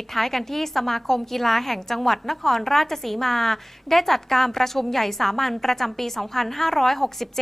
ปิดท้ายกันที่สมาคมกีฬาแห่งจังหวัดนครราชสีมา ได้จัดการประชุมใหญ่สามัญประจำปี 2567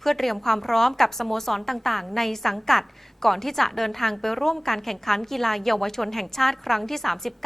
เพื่อเตรียมความพร้อมกับสโมสรต่างๆ ในสังกัด ก่อนที่จะเดินทางไปร่วมการแข่งขันกีฬาเยาวชนแห่งชาติครั้งที่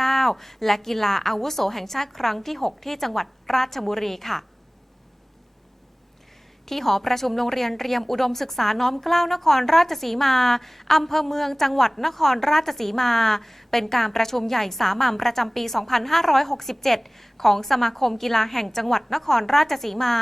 39 และกีฬาอาวุโสแห่งชาติครั้งที่ 6 ที่จังหวัดราชบุรีค่ะ ที่หอประชุมโรงเรียนเรียมอุดมศึกษาน้อมเกล้านครราชสีมาอำเภอเมืองจังหวัดนครราชสีมา เป็นการประชุมใหญ่สามัญประจำปี 2567 ของสมาคมกีฬาแห่งจังหวัดนครราชสีมา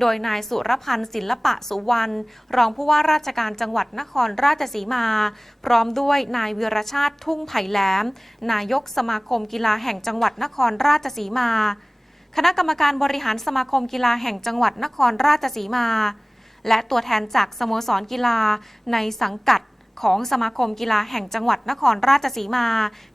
โดยนายสุรพันธ์ศิลปะสุวรรณรองผู้ว่าราชการจังหวัดนครราชสีมา พร้อมด้วยนายเวีรชาติทุ่งไผ่แหลม นายกสมาคมกีฬาแห่งจังหวัดนครราชสีมา คณะกรรมการบริหารสมาคมกีฬาแห่งจังหวัดนครราชสีมา และตัวแทนจากสโมสรกีฬาในสังกัดของสมาคมกีฬาแห่งจังหวัดนครราชสีมา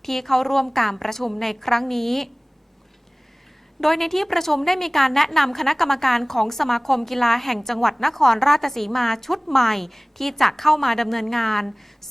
ที่เข้าร่วมการประชุมในครั้งนี้ โดยในที่ประชุมได้มีการแนะนำคณะกรรมการของสมาคมกีฬาแห่งจังหวัดนครราชสีมาชุดใหม่ ที่จะเข้ามาดำเนินงาน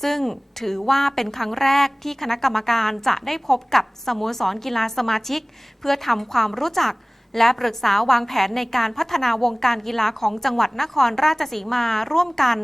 ซึ่งถือว่าเป็นครั้งแรกที่คณะกรรมการจะได้พบกับสโมสรกีฬาสมาชิก เพื่อทำความรู้จักและปรึกษาวางแผนในการพัฒนาวงการกีฬาของจังหวัดนครราชสีมาร่วมกัน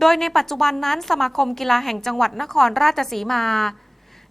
โดยในปัจจุบันนั้นสมาคมกีฬาแห่งจังหวัดนครราชสีมา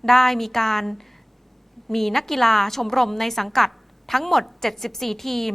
ได้มีการ มีนักกีฬาชมรมในสังกัดทั้งหมด 74 ทีม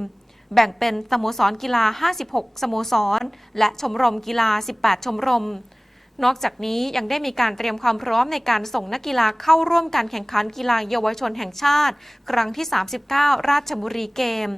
แบ่งเป็นสโมสรกีฬา 56 สโมสร และชมรมกีฬา 18 ชมรม นอกจากนี้ยังได้มีการเตรียมความพร้อมในการส่งนักกีฬาเข้าร่วมการแข่งขันกีฬาเยาวชนแห่งชาติ ครั้งที่ 39 ราชบุรีเกม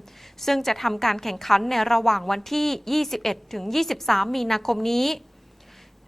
ซึ่งจะทำการแข่งขันในระหว่างวันที่ 21ถึง23 มีนาคมนี้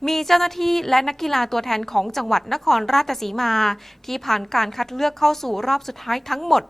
มีเจ้าหน้าที่และนักกีฬาตัวแทนของจังหวัดนครราชสีมา ที่ผ่านการคัดเลือกเข้าสู่รอบสุดท้ายทั้งหมด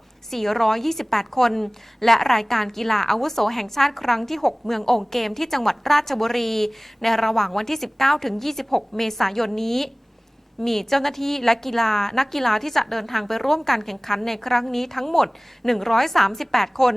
428 คน และรายการกีฬาอาวุโสแห่งชาติครั้งที่ 6 เมืององค์เกมที่จังหวัดราชบุรี ในระหว่างวันที่ 19ถึง26 เมษายนนี้ มีเจ้าหน้าที่และกีฬานักกีฬาที่จะเดินทางไปร่วมการแข่งขันในครั้งนี้ทั้งหมด 138 คน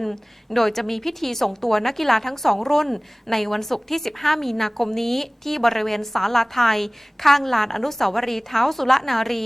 โดยจะมีพิธีส่งตัวนักกีฬาทั้งสองรุ่น ในวันศุกร์ที่ 15 มีนาคมนี้ ที่บริเวณศาลาไทย ข้างลานอนุสาวรีย์เท้าสุรนารี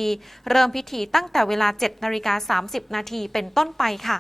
เริ่มพิธีตั้งแต่เวลา 7 นาฬิกา 30 นาทีเป็นต้นไปค่ะ